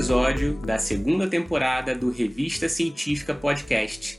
episódio da segunda temporada do Revista Científica Podcast.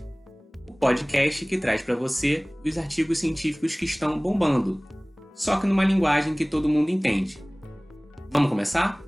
O podcast que traz para você os artigos científicos que estão bombando, só que numa linguagem que todo mundo entende. Vamos começar?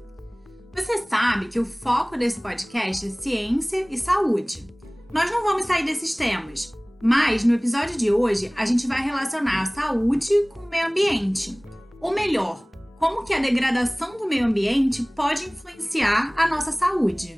Você sabe que o foco desse podcast é ciência e saúde. Nós não vamos sair desses temas, mas no episódio de hoje a gente vai relacionar a saúde com o meio ambiente. Ou melhor, como que a degradação do meio ambiente pode influenciar a nossa saúde.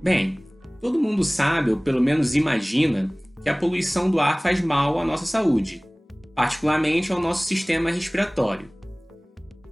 Bem, todo mundo sabe, ou pelo menos imagina, que a poluição do ar faz mal à nossa saúde, particularmente ao nosso sistema respiratório.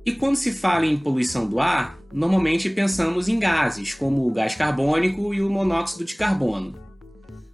E quando se fala em poluição do ar, normalmente pensamos em gases, como o gás carbônico e o monóxido de carbono.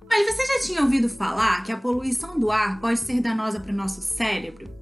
Mas você já tinha ouvido falar que a poluição do ar pode ser danosa para o nosso cérebro?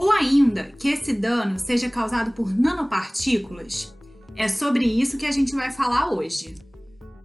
Ou ainda que esse dano seja causado por nanopartículas? É sobre isso que a gente vai falar hoje.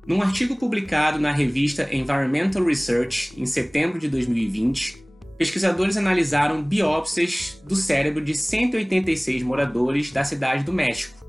Num artigo publicado na revista Environmental Research em setembro de 2020, pesquisadores analisaram biópsias do cérebro de 186 moradores da cidade do México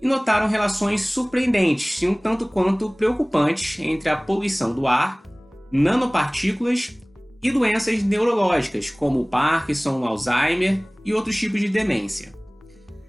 e notaram relações surpreendentes e um tanto quanto preocupantes entre a poluição do ar, nanopartículas e doenças neurológicas, como Parkinson, Alzheimer e outros tipos de demência.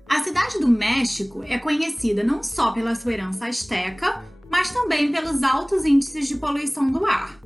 A cidade do México é conhecida não só pela sua herança asteca, mas também pelos altos índices de poluição do ar.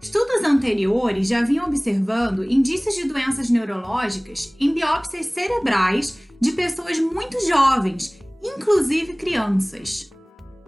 Estudos anteriores já vinham observando indícios de doenças neurológicas em biópsias cerebrais de pessoas muito jovens, inclusive crianças.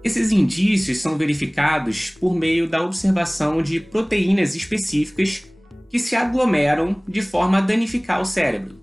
Esses indícios são verificados por meio da observação de proteínas específicas que se aglomeram de forma a danificar o cérebro.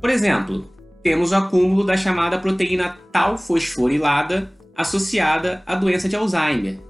Por exemplo, temos o acúmulo da chamada proteína tal fosforilada associada à doença de Alzheimer.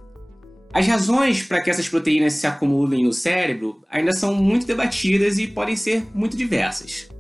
As razões para que essas proteínas se acumulem no cérebro ainda são muito debatidas e podem ser muito diversas.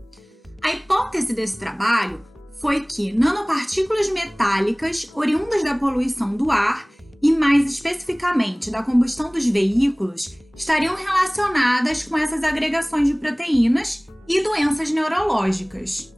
A hipótese desse trabalho foi que nanopartículas metálicas oriundas da poluição do ar e mais especificamente da combustão dos veículos estariam relacionadas com essas agregações de proteínas e doenças neurológicas.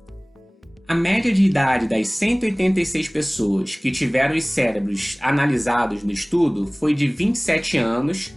A média de idade das 186 pessoas que tiveram os cérebros analisados no estudo foi de 27 anos,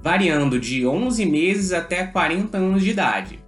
variando de 11 meses até 40 anos de idade.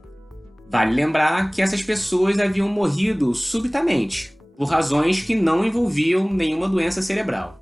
Vale lembrar que essas pessoas haviam morrido subitamente, por razões que não envolviam nenhuma doença cerebral.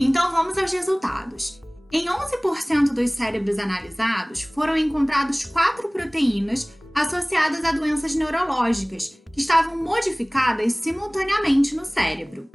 Então vamos aos resultados. Em 11% dos cérebros analisados foram encontrados quatro proteínas associadas a doenças neurológicas que estavam modificadas simultaneamente no cérebro.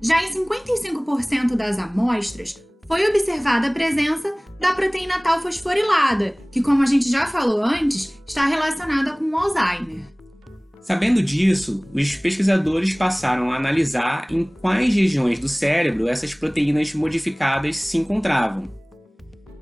Já em 55% das amostras, foi observada a presença da proteína tal fosforilada, que, como a gente já falou antes, está relacionada com o Alzheimer. Sabendo disso, os pesquisadores passaram a analisar em quais regiões do cérebro essas proteínas modificadas se encontravam.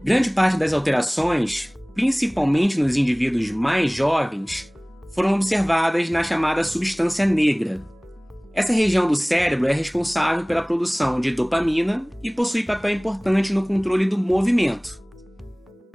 Grande parte das alterações, principalmente nos indivíduos mais jovens, foram observadas na chamada substância negra, essa região do cérebro é responsável pela produção de dopamina e possui papel importante no controle do movimento.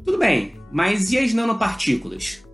Tudo bem, mas e as nanopartículas?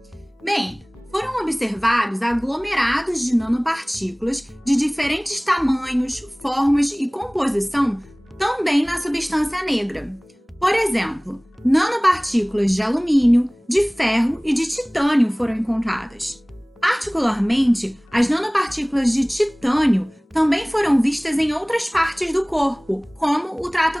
Bem, foram observados aglomerados de nanopartículas de diferentes tamanhos, formas e composição também na substância negra. Por exemplo, nanopartículas de alumínio, de ferro e de titânio foram encontradas. Particularmente, as nanopartículas de titânio também foram vistas em outras partes do corpo, como o trato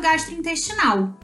gastrointestinal.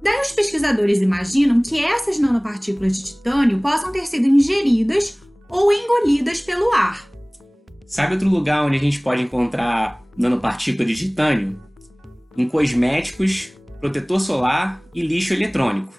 Daí os pesquisadores imaginam que essas nanopartículas de titânio possam ter sido ingeridas ou engolidas pelo ar. Sabe outro lugar onde a gente pode encontrar nanopartículas de titânio? Em cosméticos, protetor solar e lixo eletrônico.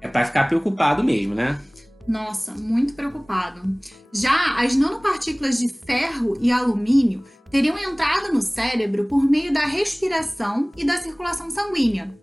É para ficar preocupado mesmo, né? Nossa, muito preocupado. Já as nanopartículas de ferro e alumínio teriam entrado no cérebro por meio da respiração e da circulação sanguínea.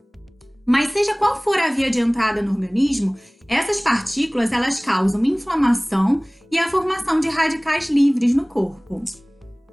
Mas seja qual for a via de entrada no organismo, essas partículas elas causam inflamação e a formação de radicais livres no corpo.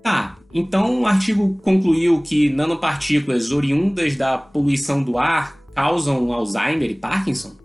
Tá, então o artigo concluiu que nanopartículas oriundas da poluição do ar causam Alzheimer e Parkinson?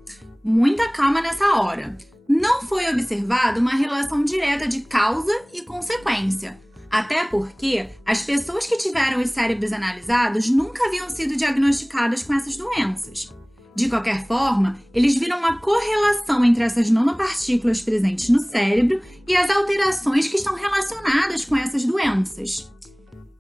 Muita calma nessa hora não foi observada uma relação direta de causa e consequência. Até porque as pessoas que tiveram os cérebros analisados nunca haviam sido diagnosticadas com essas doenças. De qualquer forma, eles viram uma correlação entre essas nanopartículas presentes no cérebro e as alterações que estão relacionadas com essas doenças.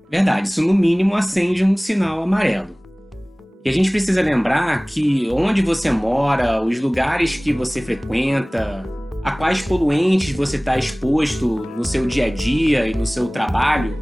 Verdade, isso no mínimo acende um sinal amarelo. E a gente precisa lembrar que onde você mora, os lugares que você frequenta, a quais poluentes você está exposto no seu dia a dia e no seu trabalho,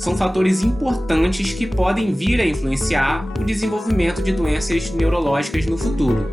são fatores importantes que podem vir a influenciar o desenvolvimento de doenças neurológicas no futuro.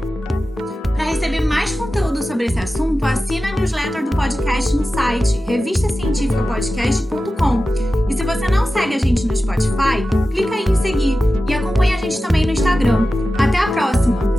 Para receber mais conteúdo sobre esse assunto, assina a newsletter do podcast no site revistacientificapodcast.com. E se você não segue a gente no Spotify, clica aí em seguir e acompanha a gente também no Instagram. Até a próxima!